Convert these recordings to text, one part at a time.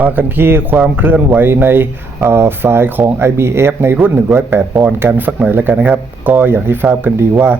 มากันที่ความเคลื่อนไหวในสายของ IBF ในรุ่น 108 ปอนด์กันสักหน่อยแล้วกันนะครับ ก็อย่างที่ทราบกันดีว่า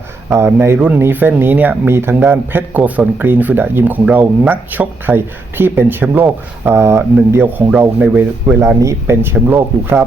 ในรุ่นนี้เส้นนี้เนี่ยมีทางด้านเพชรโกศลกรีนฟิดะยิมของเรานักชกไทยที่เป็นแชมป์โลกหนึ่งเดียวของเราในเวเวลานี้เป็นแชมป์โลกอยู่ครับ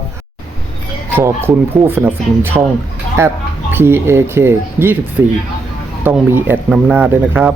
ขอบคุณผู้สนับสนุนช่อง @pak 24 ต้องมีแอดนำหน้าด้วยนะครับ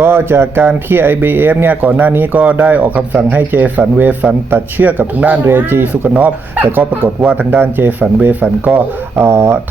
ก็จากการที่ IBF เนี่ยก่อนหน้านี้ก็ได้ออกคำสั่งให้เจสันเวสันตัดเชือกกับทางด้านเรจีสุกนอฟแต่ก็ปรากฏว่าทางด้านเจสันเวสันก็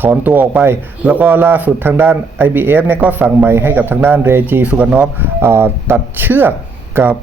ถอนตัวออกไป แล้วก็ล่าสุดทางด้าน IBF เนี่ยก็สั่งใหม่ให้กับทางด้านเรจีสุกนอฟเอ่อตัดเชือกกับ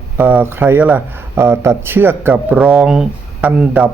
ใครก็ล่ะตัดเชือกกับรองอันดับ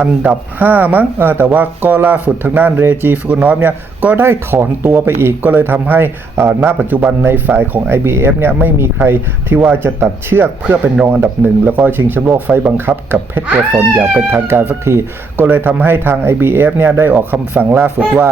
อันดับ 5 มั้งแต่ว่าก็ล่าสุดทางด้านเรจีฟุกุนอฟเนี่ยก็ได้ถอนตัวไปอีกก็เลยทำให้อ่าณปัจจุบันในสายของ IBF เนี่ยไม่มีใครที่ว่าจะตัดเชือกเพื่อเป็นรองอันดับหนึ่งแล้วก็ชิงแชมป์โลกไฟต์บังคับกับเพชรโกศลอย่างเป็นทางการสักที ก็เลยทำให้ทาง IBF เนี่ยได้ออกคำสั่งล่าสุดว่า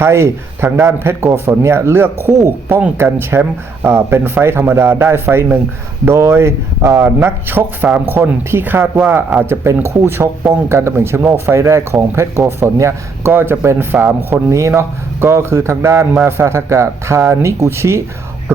ให้ทางด้านเพชรโกศลเนี่ยเลือกคู่ป้องกันแชมป์อ่าเป็นไฟต์ธรรมดาได้ไฟต์หนึ่ง โดยอ่านักชก 3 คนที่คาดว่าอาจจะเป็นคู่ชกป้องกันตำแหน่งแชมป์โลกไฟแรกของเพชรโกศลเนี่ยก็จะเป็น 3 คนนี้เนาะก็คือทางด้านมาซาทากะทานิกุชิ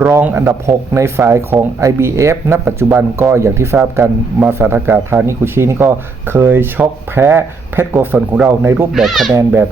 รองอันดับ 6 ในสายของ IBF ณ ปัจจุบันก็อย่างที่ทราบกันมาซาทากะทานิกุชินี่ก็เคยชกแพ้เพชรโกศลของเราในรูปแบบคะแนนแบบ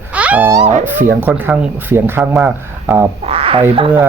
เสียงค่อนข้างเสียงข้างมากไปเมื่อ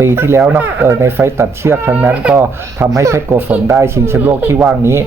ปีที่แล้วเนาะในไฟตัดเชือกครั้งนั้นก็ทำให้เพชรโกศลได้ชิงแชมป์โลกที่ว่างนี้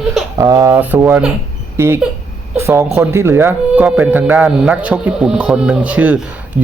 ส่วนอีก สองคนที่เหลือก็เป็นทางด้านนักชกญี่ปุ่นคนหนึ่งชื่อ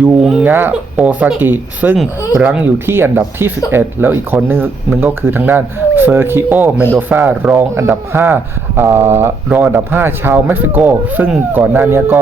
ยูงะโอซากิ ซึ่งรั้งอยู่ที่อันดับที่ 11 แล้วอีกคนนึงหนึ่งก็คือทางด้านเฟอร์คิโอเมนโดซารองอันดับ5อ่ารองอันดับ 5 ชาวเม็กซิโก ซึ่งก่อนหน้านี้ก็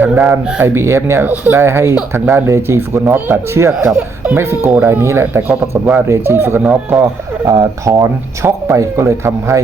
ทางด้าน IBF เนี่ยได้ให้ทางด้านเรจีฟุกนอฟตัดเชือกกับเม็กซิโกรายนี้แหละ แต่ก็ปรากฏว่าเรจีฟุกนอฟก็ถอนชกไปก็เลยทำให้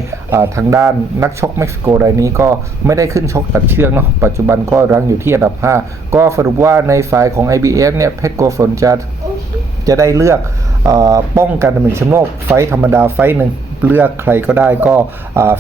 ทางด้านนักชกเม็กซิโกรายนี้ก็ไม่ได้ขึ้นชกตัดเชือกเนาะปัจจุบันก็รั้งอยู่ที่อันดับ 5 ก็สรุปว่าในสายของ IBF เนี่ยเพชรโกศลจะจะได้เลือกอป้องกันตำแหน่งแชมป์โลกไฟธรรมดาไฟหนึ่ง เลือกใครก็ได้ก็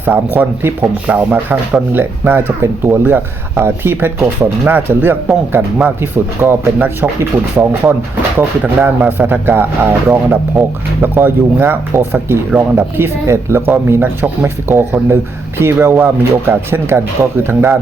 สามคนที่ผมกล่าวมาข้างต้นนี้แหละน่าจะเป็นตัวเลือกอที่เพชรโกศลน่าจะเลือกป้องกันมากที่สุด ก็เป็นนักชกญี่ปุ่น 2 คน ก็คือทางด้านมาซาทากะรองอันดับ 6 แล้วก็ยูงะโอซากิรองอันดับที่ 11 แล้วก็มีนักชกเม็กซิโกคนหนึ่งที่แววว่ามีโอกาสเช่นกัน ก็คือทางด้าน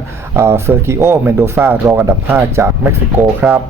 เฟอร์กิโอเมนโดซารองอันดับ 5 จากเม็กซิโกครับ